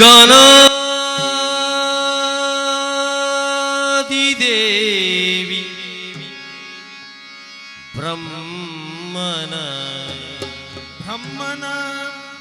ಗಣಾದಿದೇವಿ ಬ್ರಹ್ಮನ. ಬ್ರಹ್ಮನ.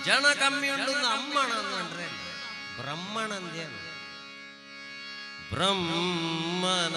ಜನ ಕಮ್ಮಿ ಉಂಟು ಅಮ್ಮಣ ಅಂದ್ರೆ ಬ್ರಹ್ಮಣ ಅಂದೇನು ಬ್ರಹ್ಮನ.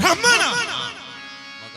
ಬ್ರಹ್ಮನ. ಮಗ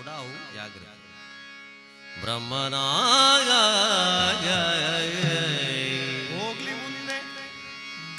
ಉಡಾವು ಜಾಗ್ರತೆ. ಬ್ರಹ್ಮನ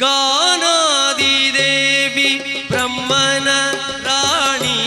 காணாதி தேவி பிரம்மன ராணி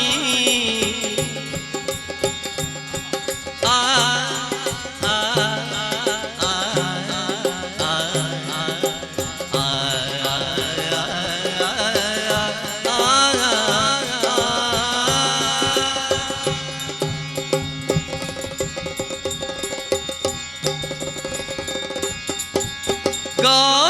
God.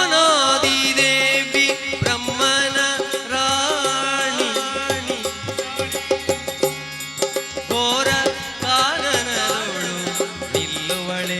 சொல்லுவளே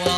வா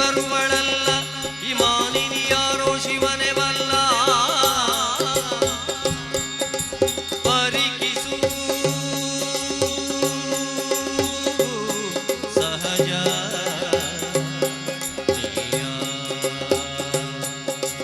ಬರುವಳಲ್ಲ ಈ ಮಾನಿನಿ ಯಾರೋ ಶಿವನೇ ಬಲ್ಲ ಪರಿಕಿಸು ಸಹಜ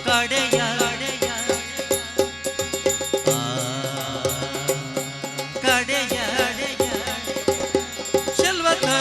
ಕಡೆಯ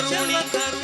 கருணி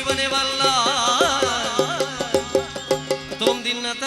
ಶಿವನೇ ವಲ್ಲ. ತೋಂ ದಿನ್ನತ,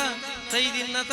ತೈ ದಿನ್ನತ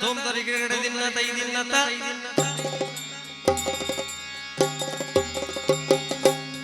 ತೋಂ ತರಿಗೆ ದಿನ್ನ ತೈ ದಿನ್ನತ.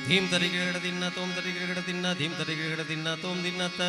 ಧೀಂ ಗಡ ದಿನ್ನ ತೋಂ ಗಡ ದಿನ್ನ ಧೀಂ ಗಡ ದಿನ್ನ ತೋಂ ದಿನ್ನತ.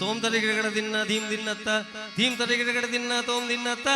ತೋಂ ತರಿಗಿಡ ದಿನ್ನ ಧೀಮ್ ದಿನ್ನತ್ತ ಧೀಂ ಗಡ ದಿನ್ನ ತೋಂ ದಿನ್ನತ್ತ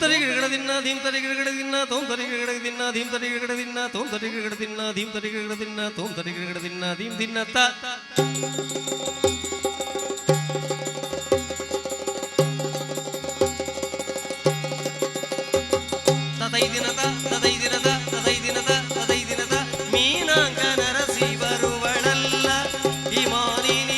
ತೋಂ ಗಿಡಗಡ ದಿನ್ನ ಧೀಂ ಗಿಡಗಡ ದಿನ್ನ ತೋಂ ಗಿಡಗಡ ದಿನ್ನ ಧೀಂ ಗಿಡಗಡ ದಿನ್ನ ತೋಂ ಗಿಡಗಡ ದಿನ್ನ ಧೀಂ ಗಿಡಗಡ ದಿನ್ನ ತೋಂ ಗಿಡಗಡ ದಿನ್ನ ಧೀಂ ದಿನ್ನ ತೈ